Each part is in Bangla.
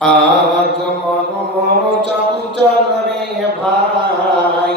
আজ মন মন চঞ্চল রে ভাই,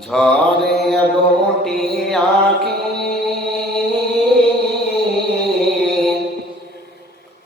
ঝরে লোটি আঁকি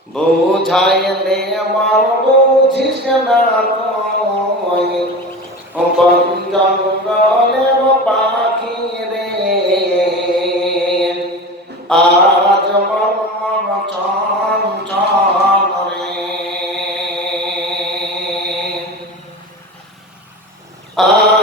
বুঝাইলে মন বুঝিস না কই বন্ধ পাখি রে আজ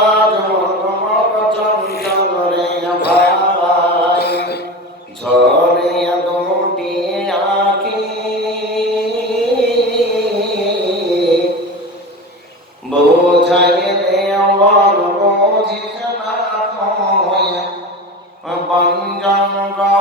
Bang, bang, bang.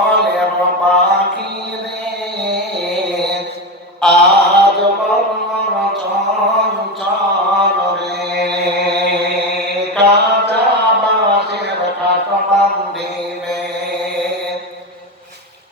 का जा बाशिर का कमंदी में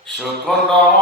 शुकनो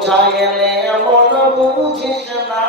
বুঝাইলে মন বুঝিস না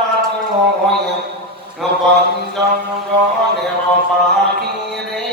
বন্ধনের পাখি রে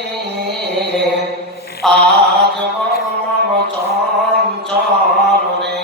আজ মন চঞ্চল রে।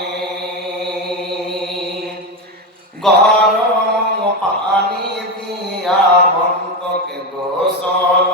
গরম পানি দিয়া বন্ধকে গোসল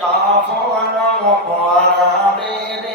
কাফন মরাবে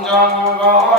জঙ্গল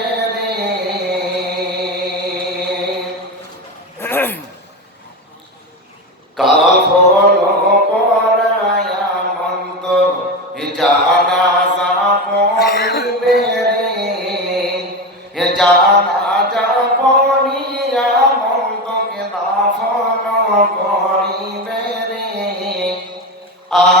আর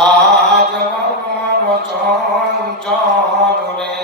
আজ মর্ম চঞ্চল রে।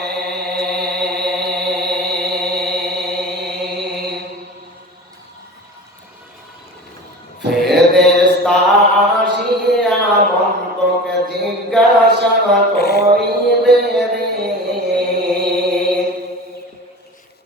ফেরেস্তা আসিয়া মন্তকে জিজ্ঞাসা করিবে রে।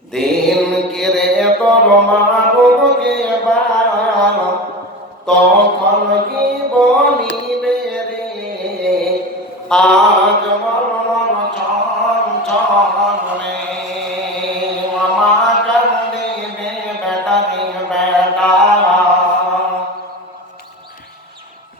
দিন কিরে তোর মা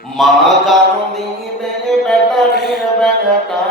মা গারমি বেড়ে বেটা বেড়ে বেটা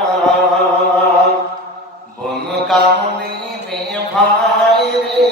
বন কামনি বে ভাই রে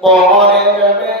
পরে বেড়ে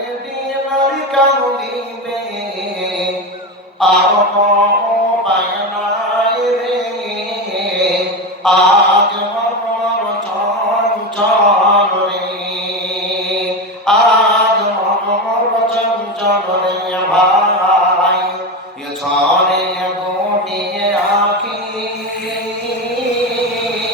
নারী কামনি বে, আর পায়নায় রে।